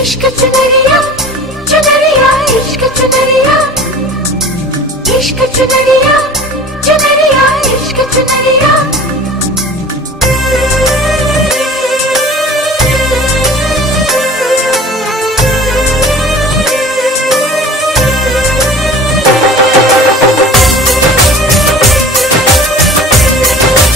इश्क चुनरिया चुनरिया इश्क चुनरिया इश्क चुनरिया चुनरिया इश्क चुनरिया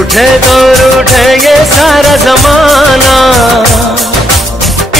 रूठे तो रूठे ये सारा जमाना।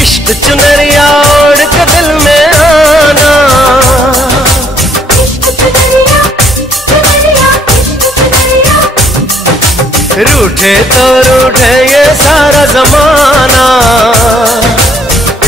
इश्क चुनरिया ओढ़ के दिल में आना। रूठे तो रूठे ये सारा जमाना।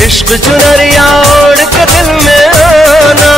इश्क चुनरिया ओढ़ के दिल में आना।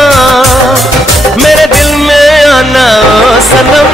मेरे दिल में आना सनम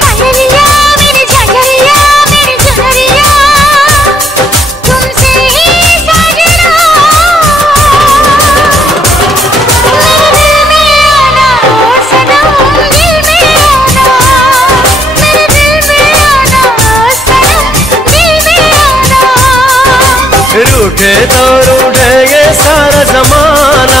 रूठे तो रूठे ये सारा जमाना।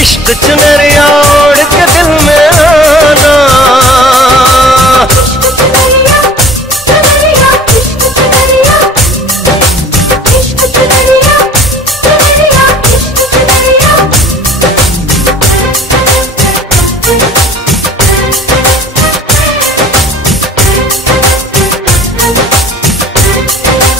इष्ट चुनरिया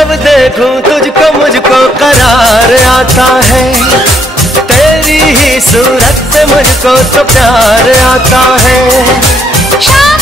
जब देखूँ तुझको, मुझको करार आता है। तेरी ही सूरत से मुझको तो प्यार आता है। शाम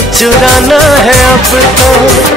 चुराना है अब तो।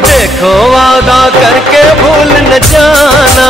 देखो वादा करके भूल न जाना।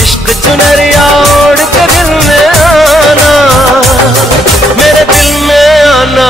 इश्क चुनरिया ओढ़ के दिल में आना। मेरे दिल में आना,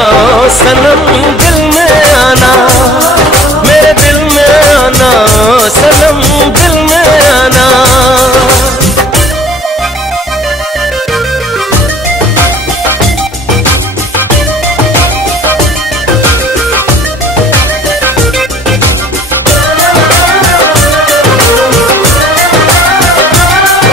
सनम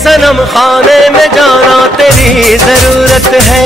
सनम खाने में जाना तेरी ज़रूरत है।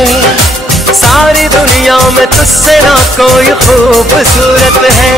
सारी दुनिया में तुझसे ना कोई खूबसूरत है।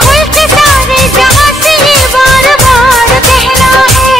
खुल के सारे जहाँ से ये बार बार कहना है।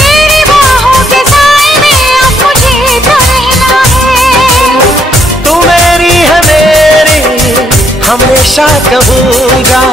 तेरी बाहों के साए में अब मुझे तो रहना है। तू मेरी है मेरी हमेशा कहूँगा।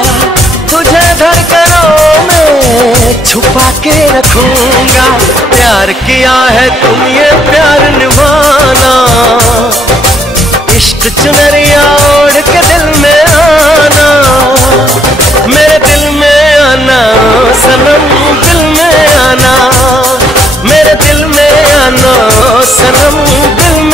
तुझे धड़कनों में छुपा के रखूँगा। प्यार किया है तुम ये प्यार निभाना। इश्क चुनरिया ओढ़ के दिल में आना।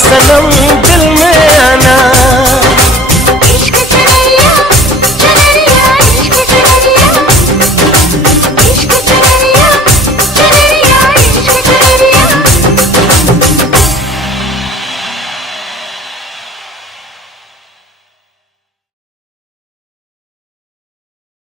सनम दिल